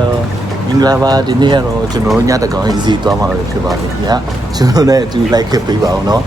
တော့မင်္ဂလာပါဒီနေ့ကတော့ကျွန်တော်ညတကောင်ရေးစီသွားမှာပဲဖြစ်ပါတယ်ခင်ဗျာကျွန်တော်လည်းအတူ like ခဲ့ပေးပါအောင်နော်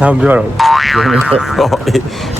နောက်မပြောတော့ဘူး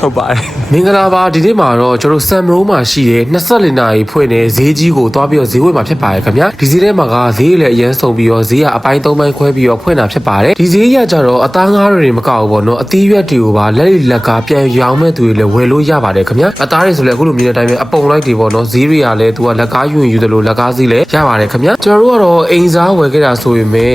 ဟုတ်ပါတယ်မင်္ဂလာပါဒီနေ့မှာတော့ကျွန်တော်ဆမ်မရိုးမှာရှိတဲ့24နာရီဖွင့်နေဈေးကြီးကိုတွားပြီးတော့ဈေးဝယ်မှာဖြစ်ပါတယ်ခင်ဗျာဒီဈေးထဲမှာကဈေးလည်းအရင်ဆုံးပြီးတော့ဈေးကအပိုင်း၃ပိုင်းခွဲပြီးတော့ဖွင့်တာဖြစ်ပါတယ်ဒီဈေးရကြတော့အသားငါးတွေမကောက်ဘူးပေါ့နော်အသီးရွက်တွေကိုပါလက်လိလက်ကပြန်ရောင်းမဲ့သူတွေလည်းဝယ်လို့ရပါတယ်ခင်ဗျာအသားတွေဆိုလည်းအခုလိုမြင်တဲ့အတိုင်းပဲအပုံလိုက်တွေပေါ့နော်ဈေးတွေကလည်းသူကလက်ကားယူရင်ယူတယ်လို့လက်ကားဈေးလည်းရပါတယ်ခင်ဗျာကျွန်တော်တို့ကတော့အိမ်စားဝယ်ခဲ့တာဆိုရင်ပဲ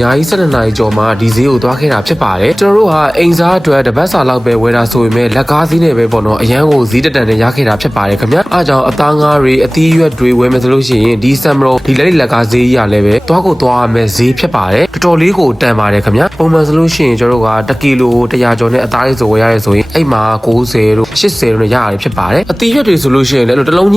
ညာကြီး7နာရီကျော်မှဒီဈေးကိုတွားခဲ့တာဖြစ်ပါတယ်ကျွန်တော်တို့ဟာအိမ်စားအတွက်တစ်ပတ်စာလောက်ပဲဝယ်တာဆိုရင်ပဲလက်ကားဈေးနဲ့ပဲပေါ့နော်အရန်ကိုဈေးတက်တန်နဲ့ရခဲ့တာဖြစ်ပါတယ်ခင်ဗျာအားကြောင့်အသားငါးတွေအသီးရွက်တွေဝယ်မယ်ဆိုလို့ရှိရင်ဒီဆမ်မရိုဒီလက်လိလက်ကားဈေးရလည်းပဲတွားကိုတွားရမယ်ဈေးဖြစ်ပါတယ်တော်တော်လေးကိုတန်ပါတယ်ခင်ဗျာပုံမှန်ဆိုလို့ရှိရင်ကျွန်တော်တို့က1ကီလို100ကျော်နဲ့အသားလေးဆိုဝယ်ရရဲဆိုရင်အဲ့မှာ90တို့80တို့နဲ့ရရတယ်ဖြစ်ပါတယ်အသီးရွက်တွေဆိုလို့ရှိရင်လည်းအဲ့လိုတစ်လုံးချ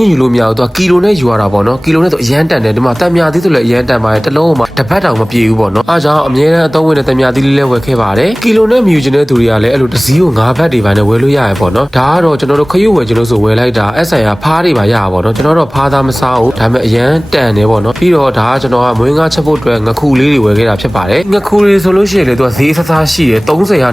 င်းယူလို့မရဘူးသူကကီလိုနဲ့ယူရတာပေါ့နော်ကီလိုနဲ့ဆိုအရန်တန်တယ်ဒီမှာတန်မြာသီးဆိုလည်းအရန်တန်ပါတယ်တစ်လုံးမှာတစ်ပတ်တောင်မပြည့်ဘူးပေါ့နော်အားကြောင့်အမြဲတမ်းအသုံးဝင်တဲ့တန်မြာသီးလေးလည်းဝယ်ခဲ့ပါတယ်ကီလိုနဲ့မယူချင်တဲ့သူတွေကလည်းအဲ့လိုတစ်စီးကို9ဘတ်တွေပါနဲ့ဝယ်လို့ရရပေါ့နော်ဒါကတော့ကျွန်တော်တို့ခရုဝယ်ချင်လို့ဆိုဝယ်လိုက်တာအဲ့ဆိုင်ကဖားတွေပါရပါပေါ့နော်ကျွန်တော်တို့ဖားသားမစားဘူးဒါပေမဲ့အရန်တန်တယ်ပေါ့နော်ပြီးတော့ဒါကကျွန်တော်ကမွေးငါချက်ဖို့အတွက်ငခုလေးတွေဝယ်ခဲ့တာဖြစ်ပါတယ်ငခုတွေဆိုလို့ရှိရင်လေသူကဈေးဆဆရှိတယ်30ရာ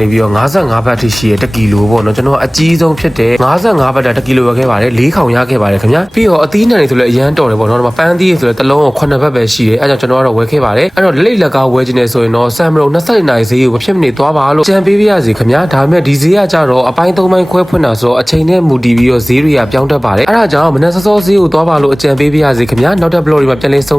နေပြီးတော့55ဘတ်ထိရှိတယ်1ကီလိုပေါ့နော်ကျွန်တော်ကအကြီးဆုံးဖြစ်တယ်55ဘတ်တာ1ကီလိုဝယ်ခဲ့ပါတယ်၄ခေါင်ရခဲ့ပါတယ်ခင်ဗျာပြီးတော့အသီးနှံတွေဆိုလည်းအရန်တော်တယ်ပေါ့နော်ဒီမှာပန်းသီးတွေဆိုလည်းတစ်လုံးကို9ဘတ်ပဲရှိတယ်အဲကြောင့်ကျွန်တော်ကတော့ဝယ်ခဲ့ပါတယ်အဲ့တော့လက်လိလက်ကားဝယ်ခြင်းနေဆိုရင်တော့ဆမ်မရုံ20နိုင်ဈေးကိုမဖြစ်မနေသွားပါလို့ကြံပေးပြရစီခင်ဗျာဒါပေမဲ့ဒီဈေးကကြတော့အပိုင်း၃ပိုင်းခွဲဖွင့်တာဆိုတော့အချိန်နဲ့မူတည်ပြီးတော့ဈေးတွေကပြောင်းတတ်ပါတယ်အဲ့ဒါကြောင့်မနက်စောစောဈေးကိုသွားပါလို့အကြံပေးပြရစီခင်ဗျာနောက်တဲ့ blog တွေမှာပြန်လည်ဆုံ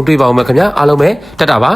တွေ့ပါအောင်မယ်ခင်ဗျာအားလုံးပဲတက်တာပါ